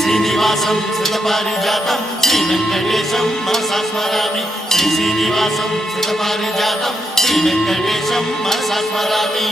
శ్రీనివాసం శృతపారిజాతం శ్రీ వెంకటేశం మనసా స్మరామి శ్రీ శ్రీనివాసం శృతపారిజాతం శ్రీ వెంకటేశం మనసా స్మరామి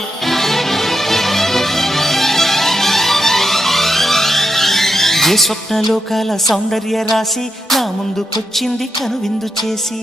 ఏ స్వప్నలోకాల సౌందర్య రాశి నా ముందుకొచ్చింది కనువిందు చేసి?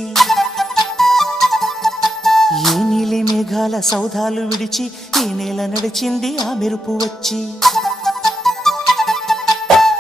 ఏ నీలి మేఘాల సౌధాలు విడిచి ఈ నేల నడిచింది ఆ మెరుపు వచ్చి?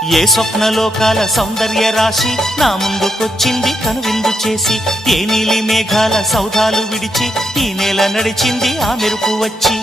ఏ స్వప్నలోకాల సౌందర్య రాశి నా ముందుకొచ్చింది కనువిందు చేసి ఏ నీలి మేఘాల సౌధాలు విడిచి ఈ నేల నడిచింది ఆ మెరుపు వచ్చి.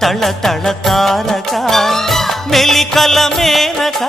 తళ తళ తారక మెలికల మేనక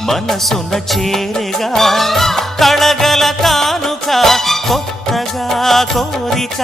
మనసున చేరగా కళగల తానుక కొత్తగా కోరిక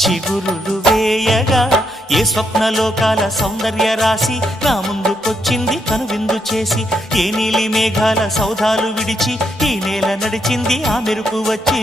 చిగురులు వేయగా ఏ స్వప్నలోకాల సౌందర్య రాశి నా ముందు ముందుకొచ్చింది కనువిందు చేసి. ఏ నీలి మేఘాల సౌధాలు విడిచి ఈ నేల నడిచింది ఆ మెరుపు వచ్చి.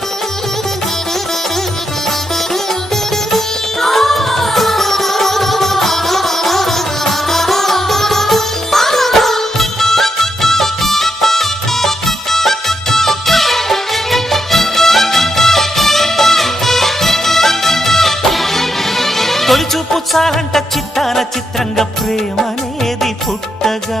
తొలి చూపు చాలంట చిత్తాన చిత్రంగా ప్రేమనేది పుట్టగా.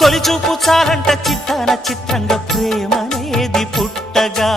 తొలి చూపు చాలంట చిత్తాన చిత్రంగా ప్రేమనేది పుట్టగా.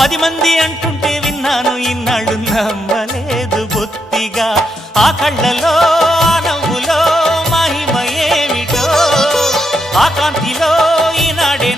పది మంది అంటుంటే విన్నాను ఇన్నాళ్ళు నమ్మలేదు బొత్తిగా. ఆ కళ్ళలో ఆ నవ్వులో మహిమ ఏమిటో? ఆ కాంతిలో ఈనాడే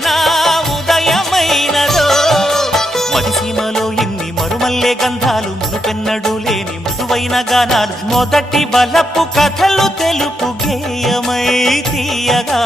మరుమల్లే గంధాలు మునుపెన్నడు లేని మృదువైన గానాలు. మొదటి బలపు కథలు తెలుపు గేయమై తీయగా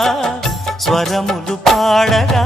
స్వరములు పాడగా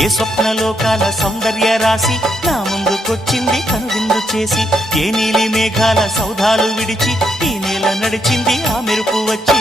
ఏ స్వప్నలోకాల సౌందర్య రాశి నా ముందుకొచ్చింది కనువిందు చేసి ఏ నీలి మేఘాల సౌధాలు విడిచి ఈ నేల నడిచింది ఆ మెరుపు వచ్చి.